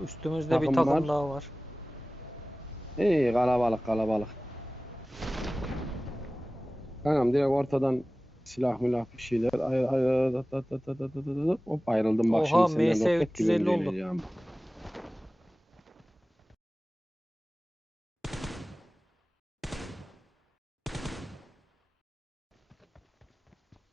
Üstümüzde bir Takım takım var. daha var. İyi kalabalık kalabalık. Kankam direkt ortadan silah milah bir şeyler. Ay, ay, ay, da, da, da, da, da, da, da, da. Hop ayrıldım bak Oha, şimdi senden MS roket gibi 350 oldu.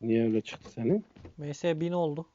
Niye öyle çıktı senin? MS 1000 oldu.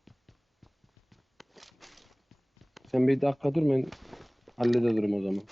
Sen bir dakika dur ben hallederim o zaman.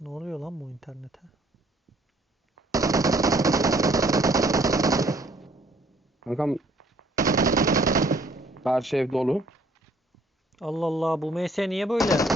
Ne oluyor lan bu internete? Kankam karşı ev dolu. Allah Allah bu MS niye böyle?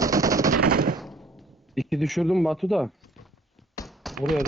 İki düşürdüm Batu da. Oraya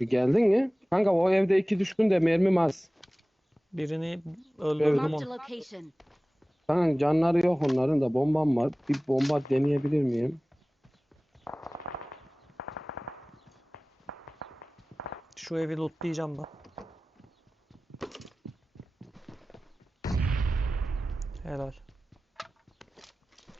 Bir geldin mi? Kanka o evde iki düşkün de mermim az. Birini öldürdüm Marked a onu. location. Kanka canları yok onların da bombam var. Bir bomba deneyebilir miyim? Şu evi lootlayacağım ben. Helal.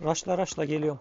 Raşla raşla geliyorum.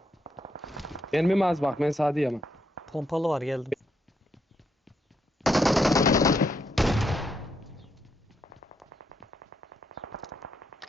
Mermim az bak ben sana diyemem. Pompalı var geldim.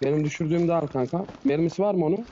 Benim düşürdüğüm de al kanka. Mermisi var mı onun?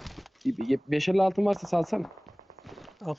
550 altın varsa salsana. Al.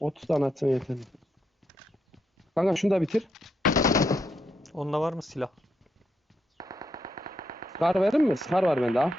30 tane atsan yeterli. Kanka şunu da bitir. Onda var mı silah? Skar verir mi? Skar var bende al.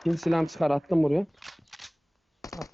İkinci silahım skar attım buraya. At.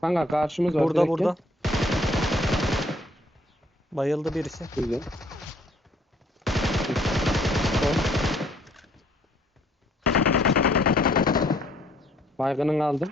Kanka karşımız var. Burada burada. gel. Bayıldı birisi. Güzel. Baygının aldım.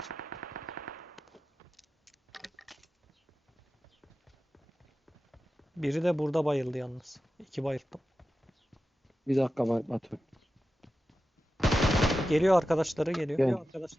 Biri de burada bayıldı yalnız. İki bayıldım. Bir dakika Bay- Batu. Geliyor arkadaşları geliyor. Gel. Arkadaş.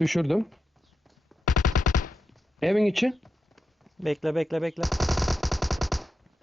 Düşürdüm. Evin içi. Bekle bekle bekle.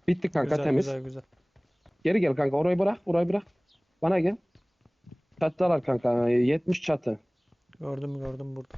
Bitti kanka Güzel temiz. güzel güzel. Geri gel kanka orayı bırak orayı bırak. Bana gel. Çatıdalar kanka 70 çatı. Gördüm gördüm burada.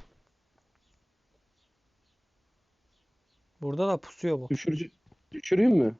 Burada da pusuyor bu. Düşürücü düşüreyim mi?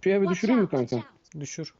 Şu evi Watch düşüreyim mi kanka? Düşür.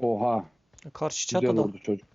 Oha. Karşı Güzel çatıda. oldu çocuk.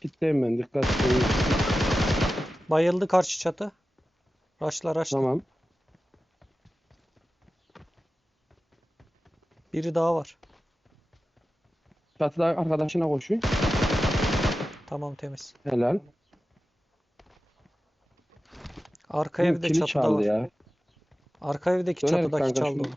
Gitteyim ben dikkat edin. Bayıldı karşı çatı. Raşla raşla. Tamam. Biri daha var. Çatıda arkadaşına koşuyor. Tamam temiz. Helal. Arka Bu evde kili çatıda çaldı var. ya. Arka evdeki Dönelim çatıdaki kanka çaldı şimdi. onu.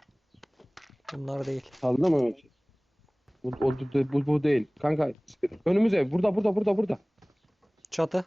Bunlar değil. Çaldı mı? Bu, o, bu, bu değil. Kanka önümüz ev. Burada burada burada burada. Çatı.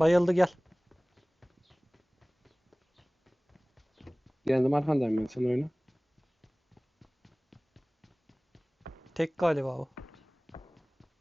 Bayıldı gel. Geldim arkandayım ben sen oyna. Tek galiba o.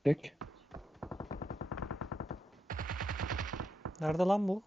Tek. Nerede lan bu?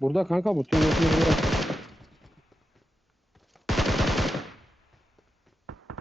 Burada kanka bu. Tüm bırak.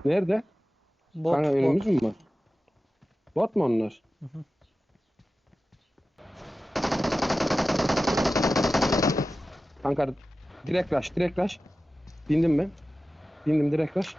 Nerede? Bot, kanka bot. önümüz mü var? Bot mu onlar? Hı hı. Kanka direkt rush, direkt rush. Bindim ben. Bindim direkt rush.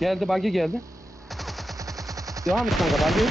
Geldi buggy geldi. Devam et kanka buggy.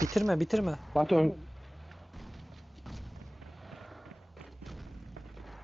Bitirme bitirme. Batu ön...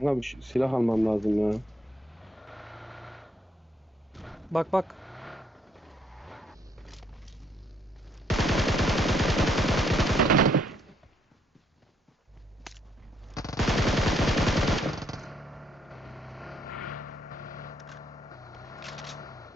Bir şey- silah almam lazım ya. Bak bak.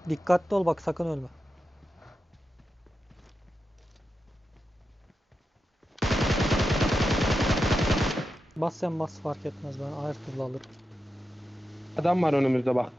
Dikkatli ol bak sakın ölme. Bas sen bas fark etmez ben her türlü alırım. Adam var önümüzde bak.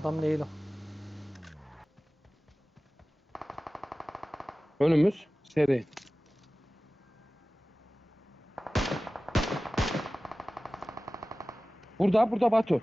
Adam değil o. Önümüz seri. Burada burada Batu.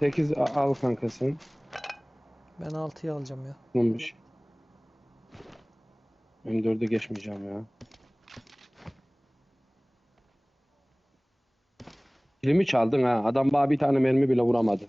Sekiz a- al kankasın. Ben 6'yı alacağım ya. 15. Ben 4'e geçmeyeceğim ya. Kilimi çaldın ha. Adam bana bir tane mermi bile vuramadı.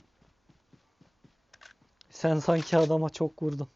Sen sanki adama çok vurdun.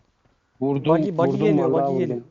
Vurdum, Buggy- buggy vurdum, geliyor, vallahi buggy vurdum. geliyor.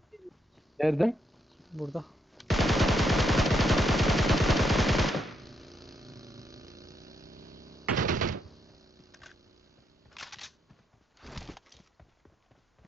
Nerede? Burada.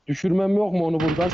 Düşürmem yok mu onu buradan?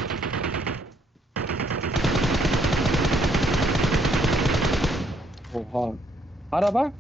Oha. Araba.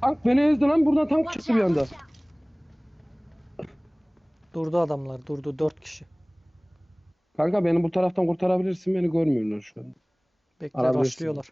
Tank beni ezdi lan. Buradan tank çıktı bir anda. Durdu adamlar. Durdu. 4 kişi. Kanka beni bu taraftan kurtarabilirsin. Beni görmüyorlar şu an. Bekle Arabilirsin. rushlıyorlar.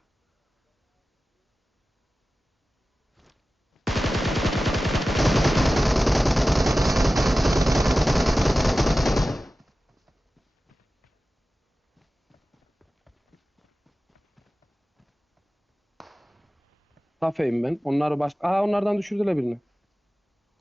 Kafeyim ben. Onları baş... Aa onlardan düşürdüler birini.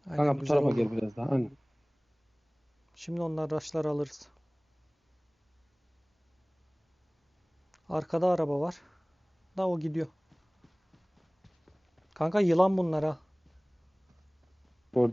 Aynen, Kanka bu güzel tarafa oldu. gel biraz daha. Aynen. Şimdi onlar rush'lar alırız. Arkada araba var. Da o gidiyor. Kanka yılan bunlar ha.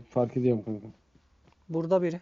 Fark ediyorum kanka. Burada biri.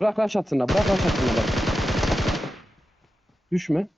Bırak rush atsınlar. Bırak rush atsınlar bak. Düşme.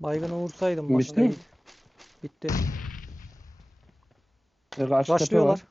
Baygını vursaydım Bitti mi? Bitti. E, karşı. Rushlıyorlar.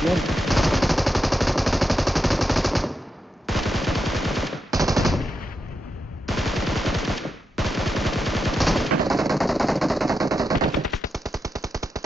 Gel.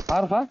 Arka.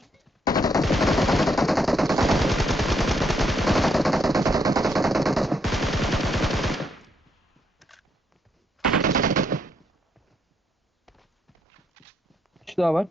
Daha var.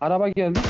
Araba geldi.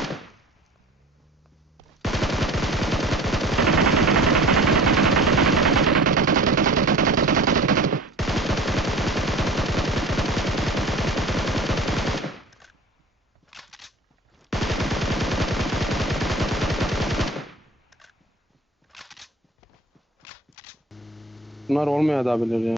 Bunlar olmayabilir ya.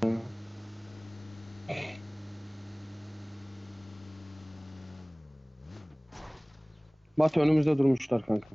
Bat önümüzde durmuşlar kanka.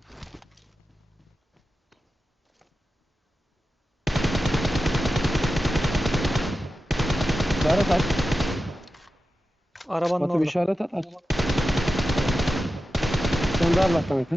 İşaret at. Arabanın bir orada. işaret at. at. Sen de Allah kanka.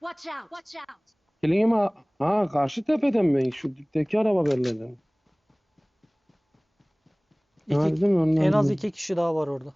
Watch out, watch out. Kilini mi? Ha karşı tepeden mi? Şu dipteki araba belirledim. İki- Gördün mü? Onlar en az iki kişi daha var orada.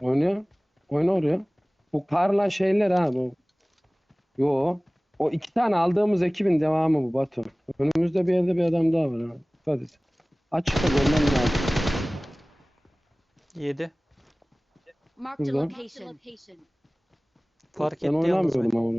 Oyna. Oyna oraya. Bu karla şeyler ha bu. Yo. O iki tane aldığımız ekibin devamı bu Batu. Önümüzde bir yerde bir adam daha var ha. Et. Açıkta görmem lazım. 7. Marked a location. Fark Ben etti yalnız oynamıyorum beni. ama onu.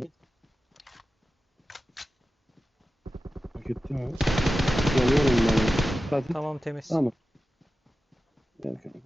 Fark etti mi? Geliyorum ben. Et. Tamam temiz. Tamam.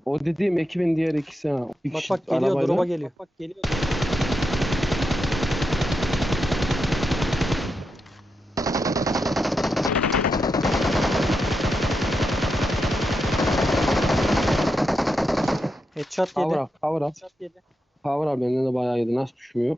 O dediğim ekibin diğer ikisi ha. Bir Bak bak geliyor arabayla. drop'a geliyor. Bak geliyor. Headshot Power yedi. al, power al. Power al benden de bayağı iyiydi. Nasıl düşmüyor?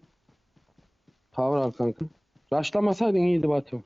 Power al kanka. Rushlamasaydın iyiydi Batu.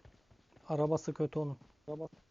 Arabası kötü onun. Arabası.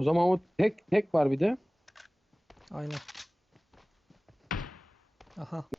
O zaman o tek tek var bir de. Aynen. Aha.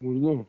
Vurdu.